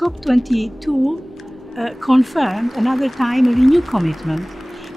COP22 uh, confirmed another time a renewed commitment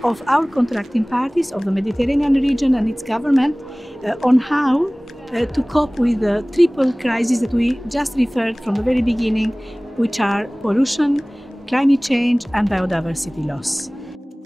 of our contracting parties of the Mediterranean region and its government uh, on how uh, to cope with the triple crises that we just referred from the very beginning, which are pollution, climate change, and biodiversity loss.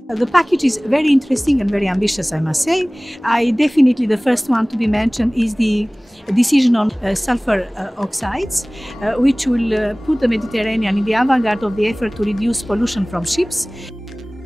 Uh, the package is very interesting and very ambitious, I must say. I definitely the first one to be mentioned is the decision on uh, sulfur uh, oxides, uh, which will uh, put the Mediterranean in the avant-garde of the effort to reduce pollution from ships.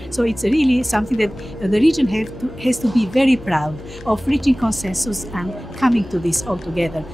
So it's really something that the region to, has to be very proud of reaching consensus and coming to this all together.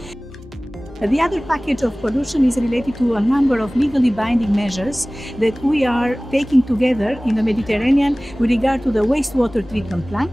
The other package of pollution is related to a number of legally binding measures that we are taking together in the Mediterranean with regard to the wastewater treatment plant.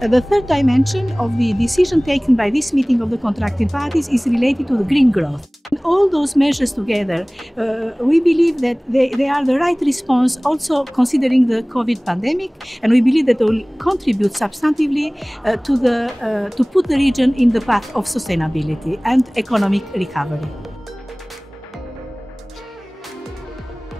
Uh, the third dimension of the decision taken by this meeting of the contracting parties is related to the green growth. All those measures together, uh, we believe that they, they are the right response also considering the COVID pandemic and we believe that they will contribute substantively uh, to, the, uh, to put the region in the path of sustainability and economic recovery.